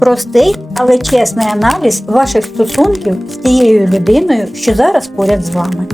Простий, але чесний аналіз ваших стосунків з тією людиною, що зараз поряд з вами.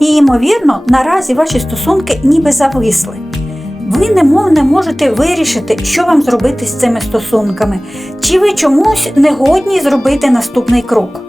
І, ймовірно, наразі ваші стосунки ніби зависли. Ви немов не можете вирішити, що вам зробити з цими стосунками, чи ви чомусь не годні зробити наступний крок.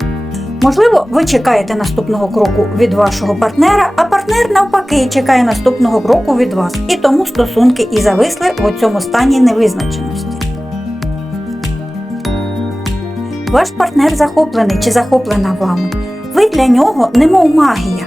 Можливо, ви чекаєте наступного кроку від вашого партнера, а партнер навпаки чекає наступного кроку від вас, і тому стосунки і зависли в цьому стані невизначеності. Ваш партнер захоплений чи захоплена вами. Ви для нього немов магія.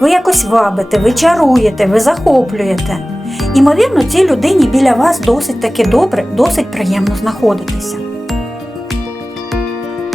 Ви якось вабите, ви чаруєте, ви захоплюєте. Імовірно, цій людині біля вас досить таки добре, досить приємно знаходитися.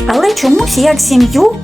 Але чомусь, як сім'ю,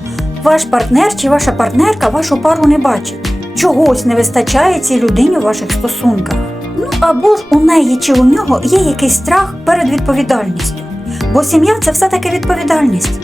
ваш партнер чи ваша партнерка вашу пару не бачить. Чогось не вистачає цій людині у ваших стосунках. Ну або ж у неї чи у нього є якийсь страх перед відповідальністю. Бо сім'я це все-таки відповідальність.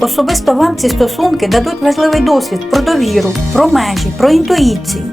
Особисто вам ці стосунки дадуть важливий досвід про довіру, про межі, про інтуїцію,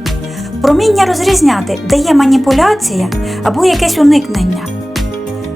про вміння розрізняти, де є маніпуляція або якесь уникнення.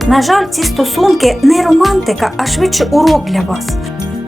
На жаль, ці стосунки не романтика, а швидше урок для вас.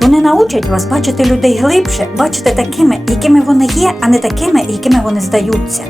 Вони научать вас бачити людей глибше, бачити такими, якими вони є, а не такими, якими вони здаються.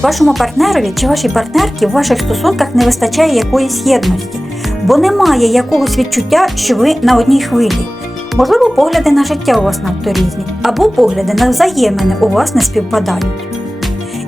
Вашому партнерові чи вашій партнерці в ваших стосунках не вистачає якоїсь єдності, бо немає якогось відчуття, що ви на одній хвилі. Можливо, погляди на життя у вас надто різні, або погляди на взаємини у вас не співпадають.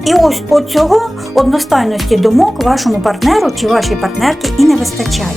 І ось от цього одностайності думок вашому партнеру чи вашій партнерці і не вистачає.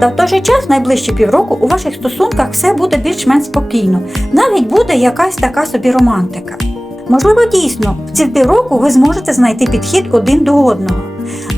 Та в той же час, найближчі півроку, у ваших стосунках все буде більш-менш спокійно, навіть буде якась така собі романтика. Можливо, дійсно, в ці півроку ви зможете знайти підхід один до одного.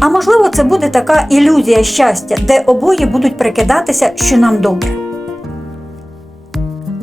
А можливо, це буде така ілюзія щастя, де обоє будуть прикидатися, що нам добре.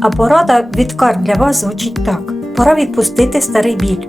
А порада від карт для вас звучить так: пора відпустити старий біль.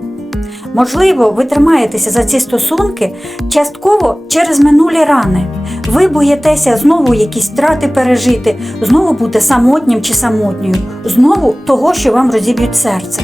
Можливо, ви тримаєтеся за ці стосунки частково через минулі рани. Ви боїтеся знову якісь страти пережити, знову бути самотнім чи самотньою, знову того, що вам розіб'ють серце.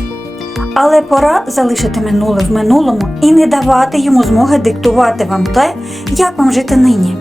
Але пора залишити минуле в минулому і не давати йому змоги диктувати вам те, як вам жити нині.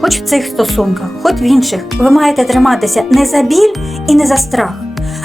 Хоч в цих стосунках, хоч в інших, ви маєте триматися не за біль і не за страх,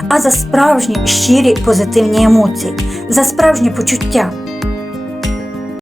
а за справжні щирі позитивні емоції, за справжні почуття.